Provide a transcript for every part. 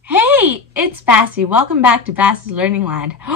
Hey, it's Baci. Welcome back to Baci's Learning Land.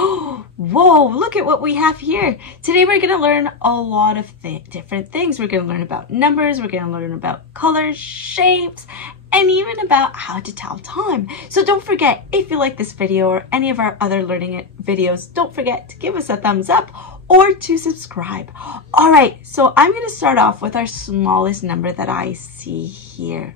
Whoa, look at what we have here. Today we're going to learn a lot of th different things. We're going to learn about numbers, we're going to learn about colors, shapes, and even about how to tell time. So don't forget, if you like this video or any of our other learning videos, don't forget to give us a thumbs up or to subscribe. All right, so I'm to start off with our smallest number that I see here.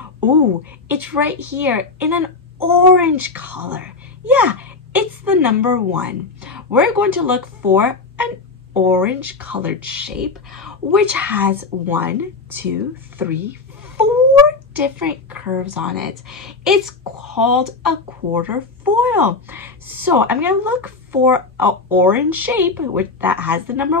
Ooh, it's right here in an orange color. Yeah, it's the number one. We're going to look for an orange colored shape, which has one, two, three, four different curves on it. It's called a quatrefoil. So I'm going to look for an orange shape which that has the number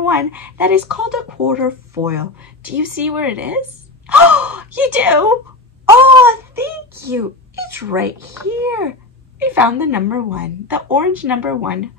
one that is called a quatrefoil. Do you see where it is? Oh, you do? Oh, thank you. It's right here. We found the number one, the orange number one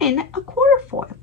in a quatrefoil.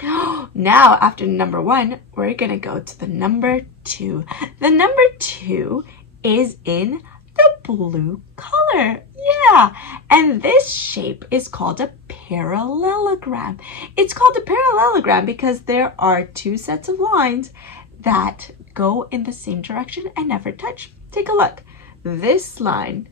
Now, after number one, we're going to go to the number two. The number two is in the blue color. Yeah, and this shape is called a parallelogram. It's called a parallelogram because there are two sets of lines that go in the same direction and never touch. Take a look. This line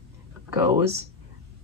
goes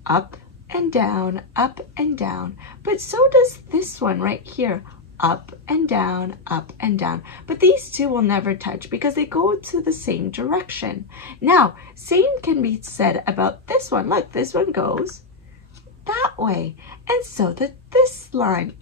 up and down, up and down, but so does this one right here up and down, up and down. But these two will never touch because they go to the same direction. Now, same can be said about this one. Look, this one goes that way. And so that this line,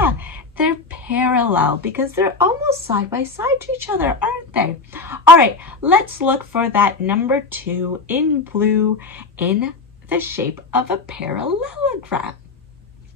yeah, they're parallel because they're almost side by side to each other, aren't they? All right, let's look for that number two in blue in the shape of a parallelogram.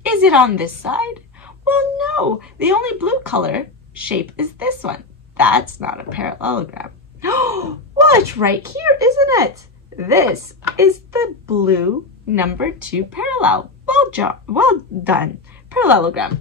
Is it on this side? Well, no, the only blue color shape is this one. That's not a parallelogram. well, it's right here, isn't it? This is the blue number two parallel. Well, jo well done. Parallelogram.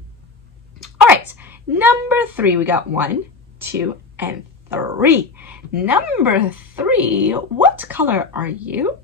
All right, number three, we got one, two, and three. Number three, what color are you?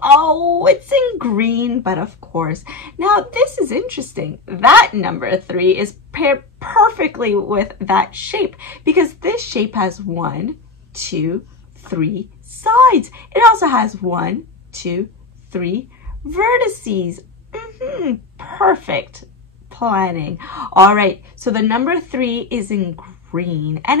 Oh, it's in green, but of course. Now, this is interesting. That number three is paired perfectly with that shape because this shape has one, two, three sides. It also has one, two, three vertices. Mm -hmm, perfect planning. All right, so the number three is in green and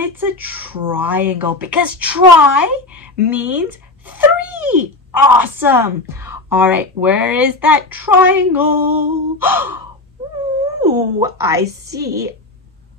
it's a triangle because tri means three. Awesome. All right, where is that triangle? Ooh, I see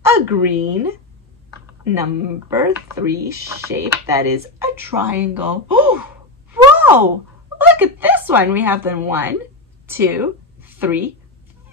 a green number three shape that is a triangle. Oh, whoa, look at this one. We have the one, two, three,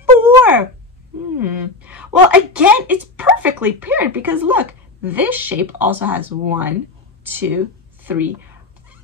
four. Hmm. Well, again, it's perfectly paired because look, this shape also has one, two, three,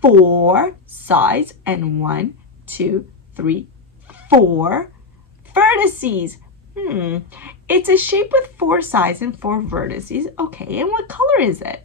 four sides and one, two, three, four vertices. Hmm, it's a shape with four sides and four vertices. Okay, and what color is it?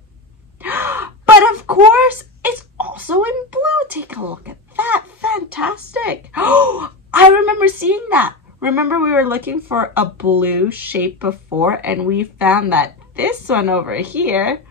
But of course, it's also in blue. Take a look at that. Fantastic. Oh, I remember seeing that. Remember we were looking for a blue shape before and we found that this one over here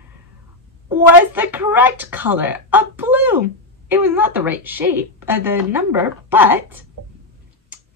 was the correct color a blue. It was not the right shape, uh, the number, but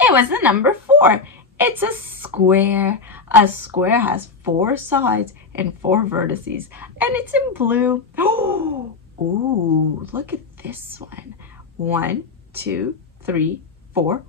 it was the number four. It's a square. A square has four sides and four vertices, and it's in blue. Oh, ooh, look at this one. One, two, three, four,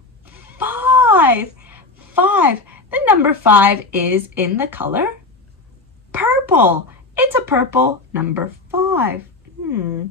five. Five. The number five is in the color purple. It's a purple number five. Hmm.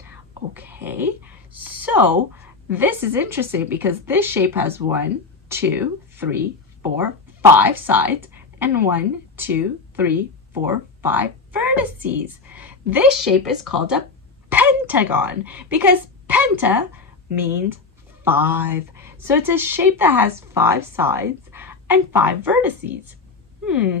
Okay. So this is interesting because this shape has one, two, three, four, five sides, and one, two, three, four, five vertices. This shape is called a pentagon because penta means five. So it's a shape that has five sides and five vertices. Hmm.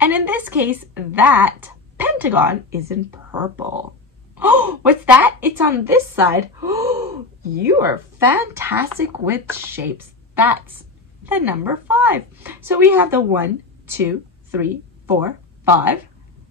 And in this case, that pentagon is in purple. Oh, What's that? It's on this side. You are fantastic with shapes. That's the number five. So we have the one, two, three, four, five.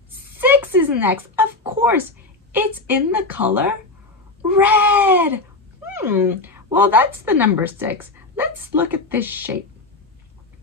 Six is next. Of course, it's in the color red. Hmm, well, that's the number six. Let's look at this shape.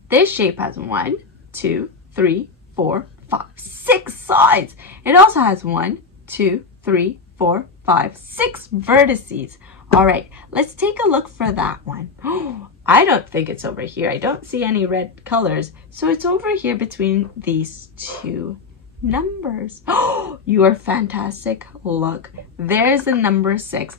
This shape has one, two, three, four, five, six sides. It also has one, two, three, four, five, six vertices. All right, let's take a look for that one. I don't think it's over here. I don't see any red colors. So it's over here between these two numbers. Oh, you are fantastic. Look, there's the number six.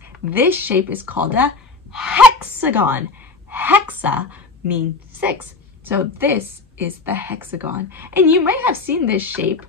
This shape is called a hexagon. Hexa means six. So this is the hexagon. And you might have seen this shape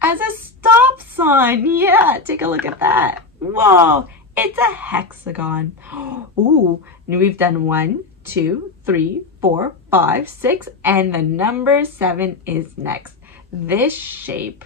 as a stop sign. Yeah, take a look at that. Whoa, it's a hexagon. Ooh, we've done one, two, three, four, five, six, and the number seven is next. This shape,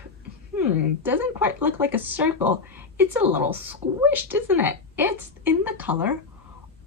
hmm, doesn't quite look like a circle. It's a little squished, isn't it? It's in the color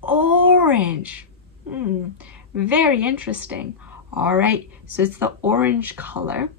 orange. Hmm, very interesting. All right, so it's the orange color.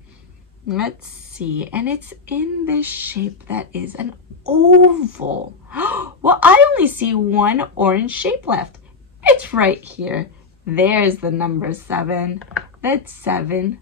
Let's see, and it's in this shape that is an oval. Well, I only see one orange shape left. It's right here. There's the number seven. That's seven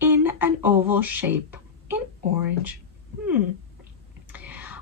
in an oval shape in orange. Hmm.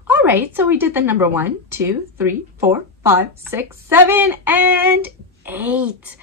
All right, so we did the number one, two, three, four, five, six, seven, and eight.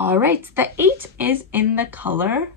All right, the eight is in the color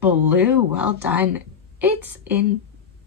blue. Well done. It's in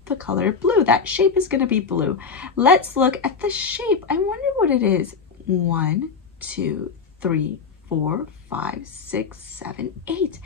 the color blue. That shape is going to be blue. Let's look at the shape. I wonder what it is. One, two, three, four, five, six, seven, eight.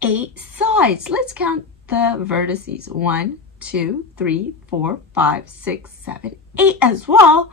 Eight sides. Let's count the vertices. One, two, three, four, five, six, seven, eight as well.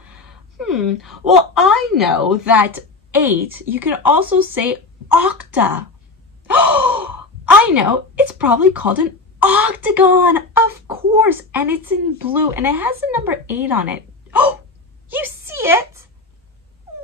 Hmm. Well, I know that eight, you can also say octa. I know. It's probably called an octagon, of course, and it's in blue, and it has the number eight on it. Oh, you see it?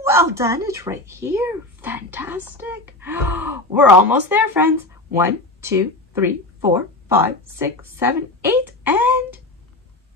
Well done, it's right here. Fantastic. We're almost there, friends. One, two, three, four, five, six, seven, eight, and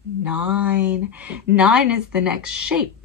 nine. Nine is the next shape.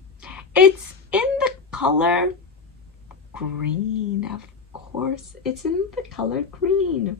It's in the color green, of course. It's in the color green.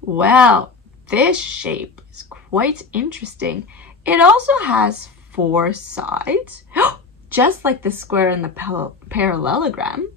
Well, this shape is quite interesting. It also has four sides, just like the square in the parallelogram.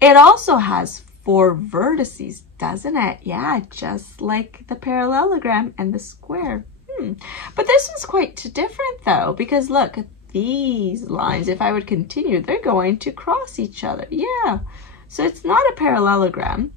It also has four vertices, doesn't it? Yeah, just like the parallelogram and the square. Hmm. But this one's quite different though, because look, these lines, if I would continue, they're going to cross each other. Yeah. So it's not a parallelogram.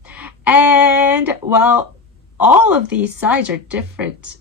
And, well, all of these sides are different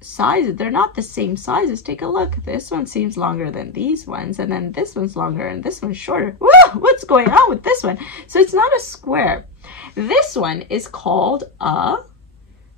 sizes. They're not the same sizes. Take a look. This one seems longer than these ones. And then this one's longer and this one's shorter. Whoa, what's going on with this one? So it's not a square. This one is called a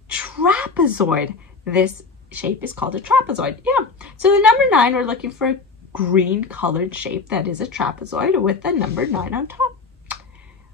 trapezoid. This shape is called a trapezoid. Yeah. So the number nine, we're looking for green colored shape that is a trapezoid with the number nine on top.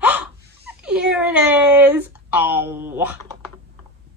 Here it is. Oh,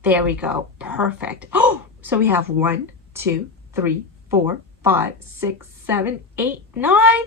there we go. Perfect. Oh, so we have one, two, three, four, five, six, seven, eight, nine,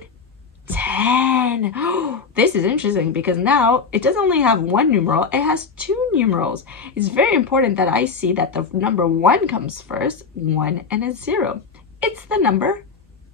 ten. Oh, this is interesting because now it doesn't only have one numeral, it has two numerals. It's very important that I see that the number one comes first, one and a zero. It's the number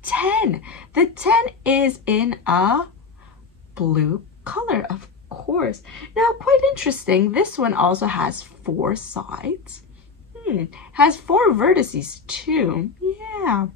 10. The 10 is in a blue color, of course. Now, quite interesting, this one also has four sides. Hmm, has four vertices too. Yeah.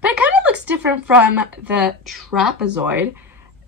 But it kind of looks different from the trapezoid,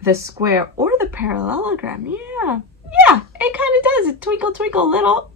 the square, or the parallelogram. Yeah. Yeah, it kind of does. Twinkle, twinkle, little.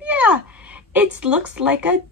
Yeah. It looks like a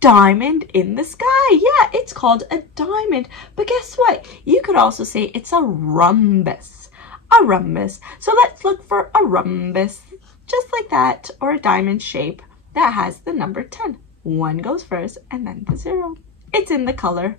diamond in the sky. Yeah, it's called a diamond. But guess what? You could also say it's a rhombus. A rhombus. So let's look for a rhombus, just like that, or a diamond shape that has the number 10. One goes first and then the zero. It's in the color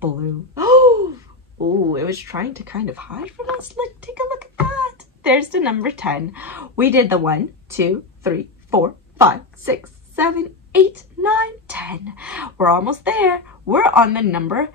blue. Oh, oh, it was trying to kind of hide from us. Look, take a look at that. There's the number 10. We did the one, two, three, four, five, six, seven, eight, nine, ten. We're almost there. We're on the number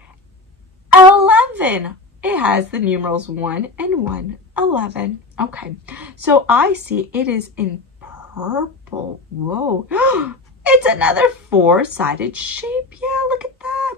11. It has the numerals 1 and 1, 11. Okay, so I see it is in purple. Whoa. It's another four-sided shape. Yeah, look at that.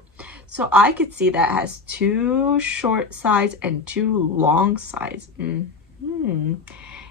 So I could see that has two short sides and two long sides. Mm hmm.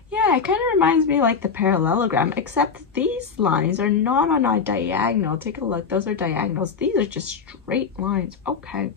Yeah, it kind of reminds me like the parallelogram, except these lines are not on a diagonal. Take a look. Those are diagonals. These are just straight lines. Okay.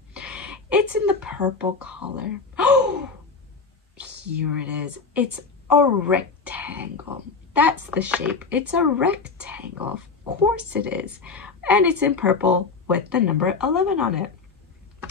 It's in the purple color. Oh, here it is. It's a rectangle. That's the shape. It's a rectangle. Of course it is. And it's in purple with the number 11 on it.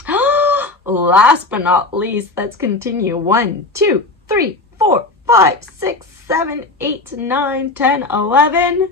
Last but not least, let's continue. One, two, three, four, five, six, seven, eight, nine, ten, eleven,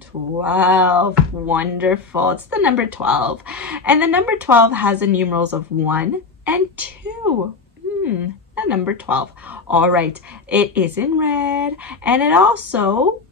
twelve. Wonderful. It's the number 12. And the number 12 has the numerals of 1 and 2. Hmm, the number 12. All right, it is in red and it also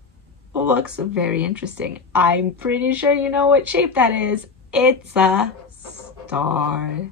looks very interesting. I'm pretty sure you know what shape that is. It's a star.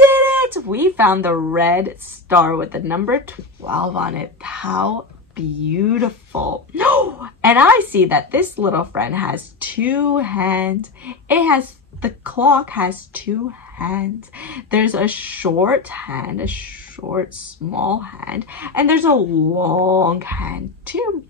We did it! We found the red star with the number 12 on it. How beautiful. No! And I see that this little friend has two hands. It has, the clock has two hands. There's a short hand, a short, small hand, and there's a long hand too.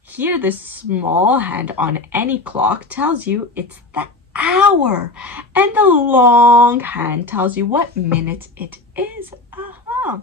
Here, the small hand on any clock tells you it's the hour. And the long hand tells you what minute it is. Uh-huh.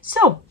So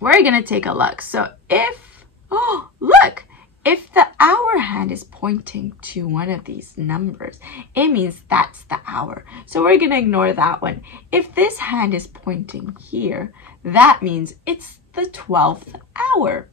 we're going to take a look. So if, oh, look, if the hour hand is pointing to one of these numbers, it means that's the hour. So we're going to ignore that one. If this hand is pointing here, that means it's the 12th hour.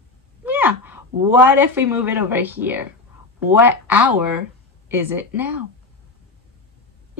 Yeah. What if we move it over here? What hour is it now?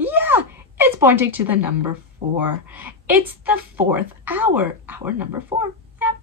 Yeah, it's pointing to the number four. It's the fourth hour, hour number four. Yeah.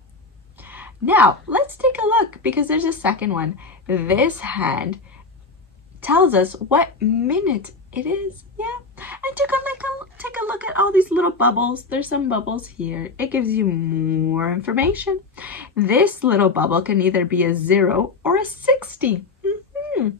Now, let's take a look because there's a second one. This hand tells us what minute it is. Yeah. And take a look, take a look at all these little bubbles. There's some bubbles here. It gives you more information. This little bubble can either be a zero or a 60. Mm -hmm.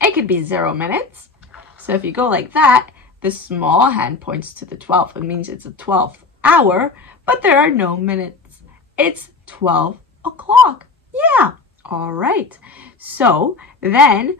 It could be zero minutes. So if you go like that, the small hand points to the 12th. It means it's a 12th hour, but there are no minutes. It's 12 o'clock. Yeah. All right. So then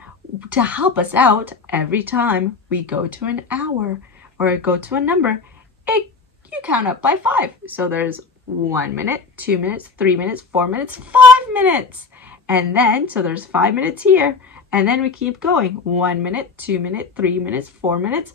to help us out, every time we go to an hour or go to a number, it, you count up by five. So there's one minute, two minutes, three minutes, four minutes, five minutes. And then, so there's five minutes here. And then we keep going. One minute, two minutes, three minutes, four minutes,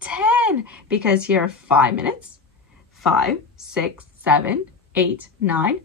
10. Because here are five minutes. Five, six, seven, eight, nine,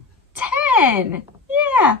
10. Yeah.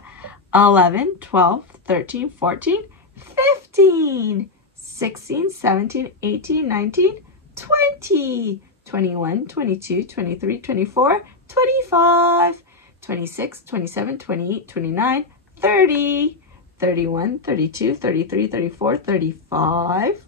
11, 12, 13, 14, 15, 16, 17, 18, 19, 20, 21, 22, 23, 24, 25, 26, 27, 28, 29, 30, 31, 32, 33, 34, 35,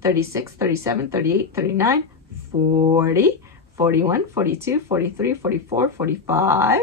36, 37, 38, 39, 40, 41, 42, 43, 44, 45,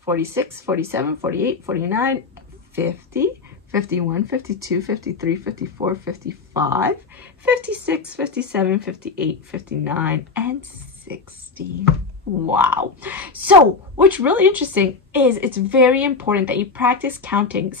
46, 47, 48, 49, 50, 51, 52, 53, 54, 55, 56, 57, 58, 59, and 60. Wow. So what's really interesting is it's very important that you practice counting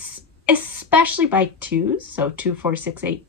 especially by twos, so 2, 4, 6, 8,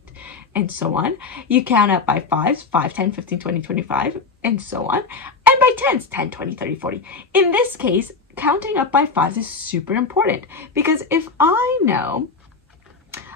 and so on. You count up by fives, 5, 10, 15, 20, 25, and so on. And by tens, 10, 20, 30, 40. In this case, counting up by fives is super important because if I know,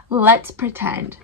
let's pretend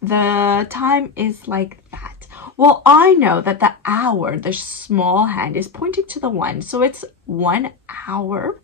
the time is like that. Well, I know that the hour, the small hand, is pointing to the one. So it's one hour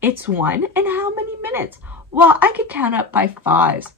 it's one and how many minutes? Well, I could count up by fives.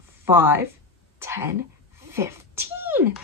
Five, ten, fifteen.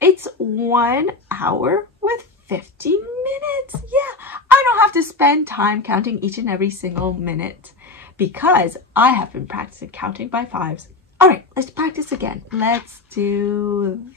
It's one hour with 15 minutes. Yeah, I don't have to spend time counting each and every single minute because I have been practicing counting by fives. All right, let's practice again. Let's do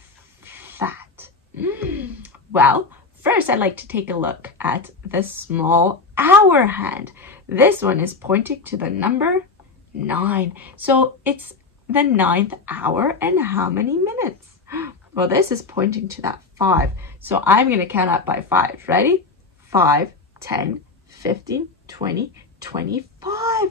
that. Mm. Well, first I'd like to take a look at the small hour hand. This one is pointing to the number nine. So it's the ninth hour and how many minutes? Well, this is pointing to that five. So I'm going to count up by five. Ready? 5, 10, 15, 20, 25.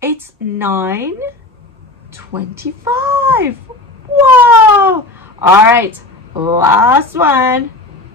It's 9, 25. Whoa! All right, last one.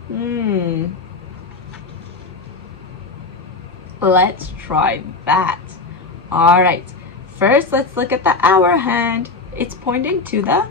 Hmm. Let's try that. All right, first let's look at the hour hand. It's pointing to the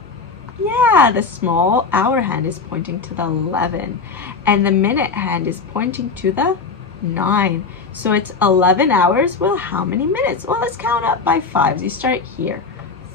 yeah, the small hour hand is pointing to the 11 and the minute hand is pointing to the 9. So it's 11 hours. Well, how many minutes? Well, let's count up by fives. You start here.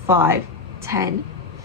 5, 10,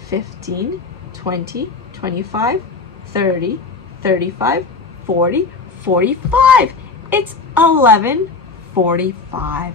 15, 20, 25, 30, 35, 40, 45. It's 11:45.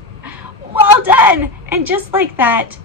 Well done! And just like that,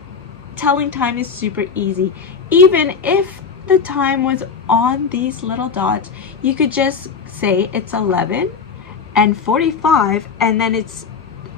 telling time is super easy even if the time was on these little dots, you could just say it's 11 and 45 and then it's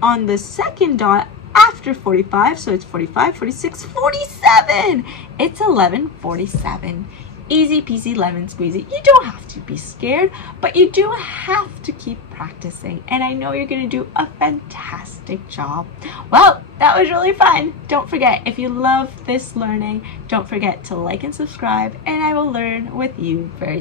on the second dot after 45 so it's 45 46 47 it's 1147 easy peasy lemon squeezy. You don't have to be scared, but you do have to keep practicing. And I know you're going to do a fantastic job. Well, that was really fun. Don't forget, if you love this learning, don't forget to like and subscribe, and I will learn with you very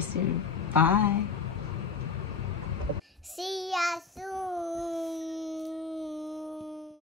soon. Bye. See ya soon.